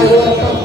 അതോടൊപ്പം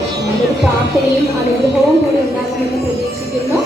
ഒരു പ്രാർത്ഥനയും അനുഗ്രഹവും കൂടി ഉണ്ടാകുമെന്ന് പ്രതീക്ഷിക്കുന്നു.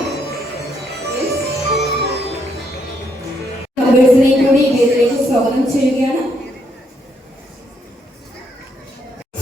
കൂടി ഇതിലേക്ക് സ്വാഗതം ചെയ്യുകയാണ്.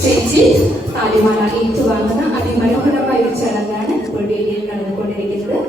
ചേച്ചി താലിമാല ഏറ്റുവാങ്ങുന്ന അതിമനോഹരമായ ഒരു ചടങ്ങാണ് വേദിയിൽ നടന്നുകൊണ്ടിരിക്കുന്നത്.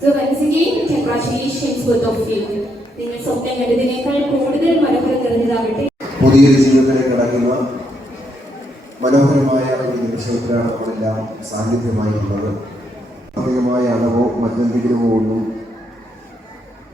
So once again, congratulations both of you. നിങ്ങൾ സ്വപ്നം കണ്ടതിനേക്കാൾ പുതിയൊരു ജീവിതത്തിലേക്ക് കടക്കുന്ന മനോഹരമായ ഒരു നിമിഷത്തിലാണ് നമ്മളെല്ലാം സാന്നിധ്യമായി ഉള്ളത് അധികമായ അളവോ മറ്റെന്തെങ്കിലുമോ ഒന്നും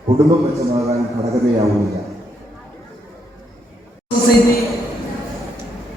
കുടുംബം മെച്ചമാകാൻ ഘടകതയാവുന്നില്ല. സൊസൈറ്റി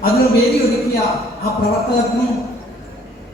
അതിന് വേദി ഒരുക്കിയ ആ പ്രവർത്തകർക്കും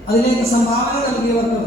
അതിലേക്ക് സംഭാവന നൽകിയവർക്കും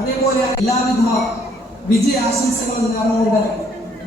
അതേപോലെ എല്ലാവിധ വിജയ ആശംസകളും നേർന്നുകൊണ്ട്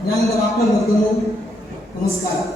ഞാൻ എന്റെ വാക്കുകൾ നിർത്തുന്നു. നമസ്കാരം.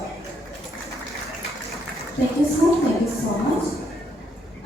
Thank you so thank you so much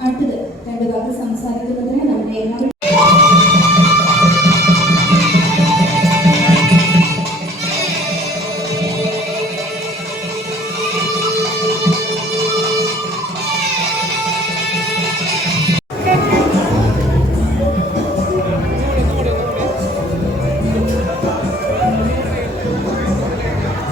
അടുത്തത് രണ്ട് വാക്ക് സംസാരിക്കുന്നതിന് നമ്മുടെ എല്ലാവരും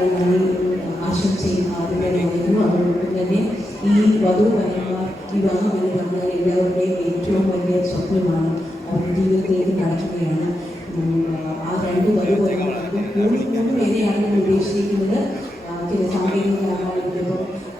അതിനുള്ള നന്ദി ആശംസയും ആദ്യമേ അതുകൊണ്ട് തന്നെ ഈ വധുവരന്മാർ വിവാഹം എന്ന് പറഞ്ഞാൽ എല്ലാവരുടെയും ഏറ്റവും വലിയ സ്വപ്നമാണ് അവരുടെ ജീവിതത്തിലേക്ക് നടക്കുകയാണ് ആ രണ്ട് വധുവരന്മാർക്കും മൂന്ന് മൂന്ന് പേരെയാണ് നമ്മൾ ഉദ്ദേശിച്ചിരിക്കുന്നത്. ആ, ചില സാങ്കേതിക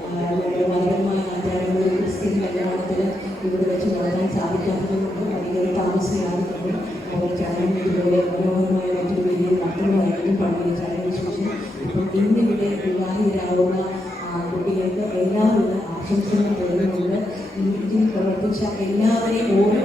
നമ്മുടെ മതപരമായ ആചാരങ്ങളിൽ ക്രിസ്ത്യൻ കല്യാണത്തിൽ ഇവിടെ വെച്ച് നടത്താൻ സാധിക്കാത്തതുകൊണ്ട് ഭയങ്കര താമസിയാകുന്നുണ്ട് അവർ ചടങ്ങ് ഇതുപോലെ മനോഹരമായ മറ്റൊരു വലിയ മക്കളുമായിരിക്കും പള്ളിയിൽ ചാനലിന് ശേഷം ഇന്നിവിടെ വിവാഹിതരാകുന്ന കുട്ടികൾക്ക് എല്ലാവിധ ആശംസകളും തരുന്നുണ്ട് ഇന്ത്യയിൽ പ്രവർത്തിച്ച എല്ലാവരെയും ഓരോ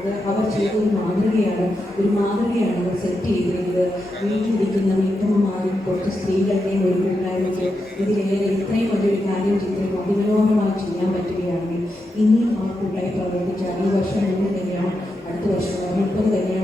അത് അവർ ചെയ്ത ഒരു മാതൃകയാണ് ഒരു മാതൃകയാണ് അവർ സെറ്റ് ചെയ്തിരുന്നത്. വീട്ടിലിരിക്കുന്ന വീട്ടമ്മമാരും കുറച്ച് സ്ത്രീകളുടെയും ഒരു കൂട്ടായ്മയ്ക്ക് ഇതിലേറെ ഇത്രയും വലിയൊരു കാര്യം ചിത്രം അതിമനോഹരമായി ചെയ്യാൻ പറ്റുകയാണെങ്കിൽ ഇനിയും ആ കൂട്ടായി പ്രവർത്തിച്ച ഈ വർഷം മൂന്ന് തന്നെയാണ് അടുത്ത വർഷം മുപ്പത് കല്യാണമാകട്ടെ